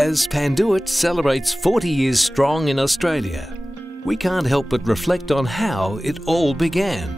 As Panduit celebrates 40 years strong in Australia, we can't help but reflect on how it all began.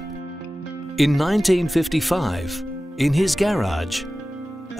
In 1955, in his garage,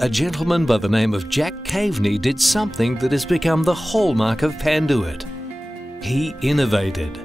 a gentleman by the name of Jack Caveney did something that has become the hallmark of Panduit. He innovated.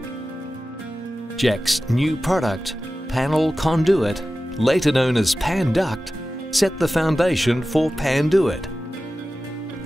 Jack's new product, Panel Conduit, later known as Panduct, set the foundation for Panduit.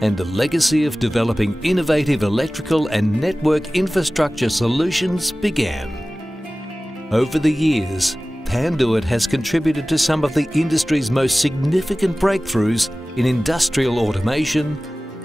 And the legacy of developing innovative electrical and network infrastructure solutions began. Over the years, Panduit has contributed to some of the industry's most significant breakthroughs in industrial automation,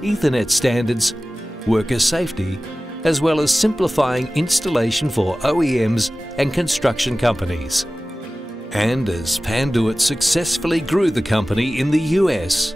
Ethernet standards, worker safety, as well as simplifying installation for OEMs and construction companies. And as Panduit successfully grew the company in the US,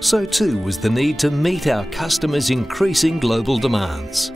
so too was the need to meet our customers' increasing global demands.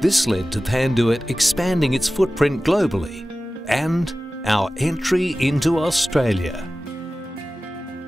This led to Panduit expanding its footprint globally and our entry into Australia.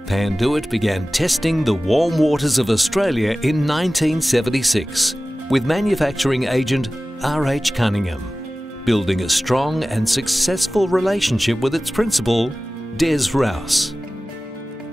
Panduit began testing the warm waters of Australia in 1976 with manufacturing agent R.H. Cunningham, building a strong and successful relationship with its principal, Des Rouse.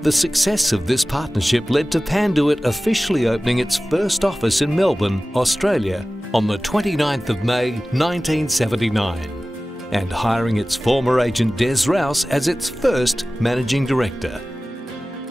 The success of this partnership led to Panduit officially opening its first office in Melbourne, Australia on the 29th of May 1979 and hiring its former agent Des Rouse as its first managing director.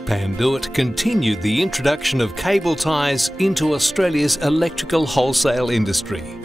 Panduit continued the introduction of cable ties into Australia's electrical wholesale industry,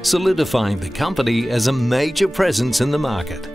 solidifying the company as a major presence in the market.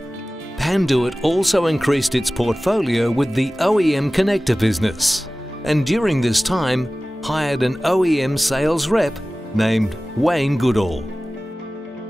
Panduit also increased its portfolio with the OEM connector business, and during this time hired an OEM sales rep named Wayne Goodall.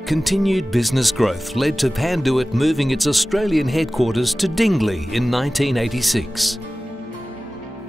Continued business growth led to Panduit moving its Australian headquarters to Dingley in 1986.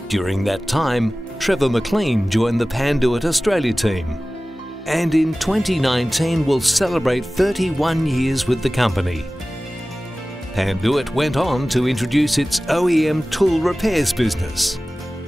During that time, Trevor McLean joined the Panduit Australia team and in 2019 will celebrate 31 years with the company. Panduit went on to introduce its OEM tool repairs business.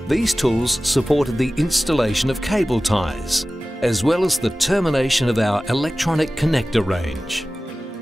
These tools supported the installation of cable ties, as well as the termination of our electronic connector range.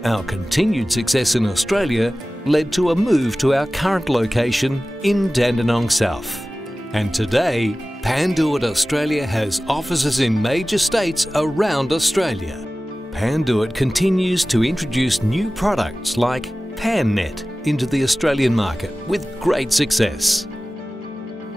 Our continued success in Australia led to a move to our current location in Dandenong South. And today, Panduit Australia has offices in major states around Australia. Panduit continues to introduce new products like PanNet into the Australian market with great success.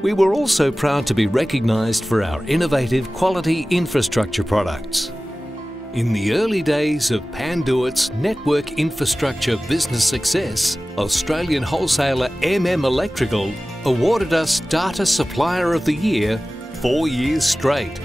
We were also proud to be recognised for our innovative quality infrastructure products. In the early days of Panduit's network infrastructure business success, Australian wholesaler MM Electrical awarded us Data Supplier of the Year four years straight.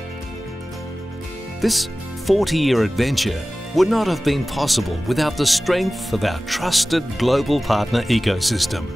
This 40-year adventure would not have been possible without the strength of our trusted global partner ecosystem.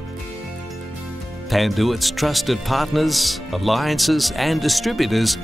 Panduit's trusted partners, alliances and distributors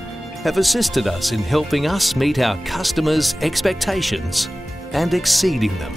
have assisted us in helping us meet our customers' expectations and exceeding them.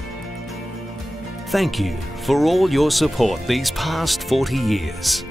Thank you for all your support these past 40 years.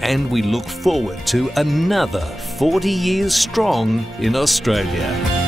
And we look forward to another 40 years strong in Australia.